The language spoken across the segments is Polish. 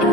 Jak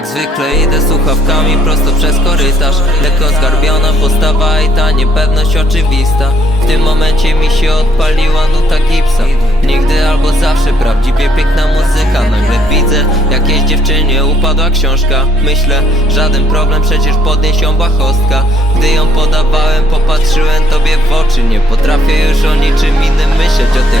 zwykle idę słuchawkami prosto przez korytarz. Lekko zgarbiona postawa i ta niepewność oczywista. W tym momencie mi się odpaliła nuta gipsa. Nigdy albo zawsze prawdziwie piękna muzyka. Nagle widzę jakiejś dziewczynie upadła książka. Myślę, żaden problem przecież podnieść ją bachostka. Gdy ją podawałem popatrzyłem tobie w oczy. Nie potrafię już o niczym innym myśleć od tej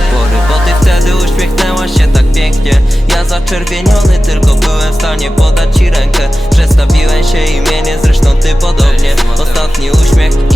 pory Bo ty wtedy uśmiechnęłaś się tak pięknie. Ja zaczerwieniony tylko byłem w stanie podać ci rękę. Przestawiłem się imienie, zresztą ty podobnie. Ostatni uśmiech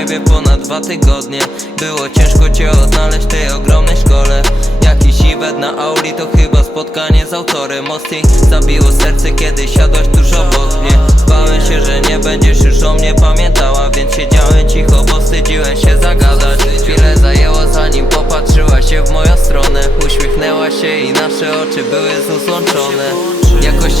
ciebie ponad dwa tygodnie. Było ciężko cię odnaleźć w tej ogromnej szkole. Jakiś event na auli to chyba spotkanie z autorem. Osty zabiło serce kiedy siadłaś tuż obok mnie. Bałem się, że nie będziesz już o mnie pamiętała Więc siedziałem cicho, bo wstydziłem się zagadać. Chwilę zajęło zanim popatrzyła się w moją stronę. Uśmiechnęła się i nasze oczy były złączone Jakoś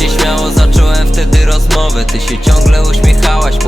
nieśmiało zacząłem wtedy rozmowę. Ty się ciągle uśmiechałaś,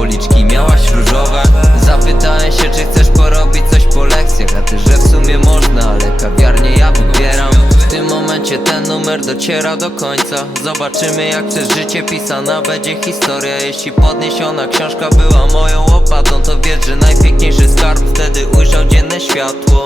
momencie ten numer dociera do końca. Zobaczymy jak przez życie pisana będzie historia. Jeśli podniesiona książka była moją łopatą To wiedz, że najpiękniejszy skarb wtedy ujrzał dzienne światło.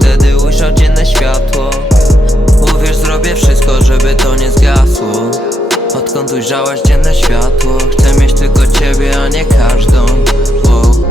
Wtedy ujrzał dzienne światło. Uwierz, zrobię wszystko, żeby to nie zgasło. Odkąd ujrzałaś dzienne światło Chcę mieć tylko ciebie, a nie każdą. Wow.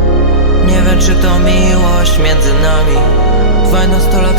Nie wiem, czy to miłość między nami. Dwaj nastolatkowie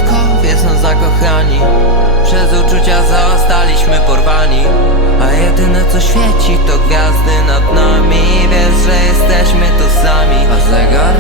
jedyne co świeci to gwiazdy nad nami Wiesz, że jesteśmy tu sami A zegar?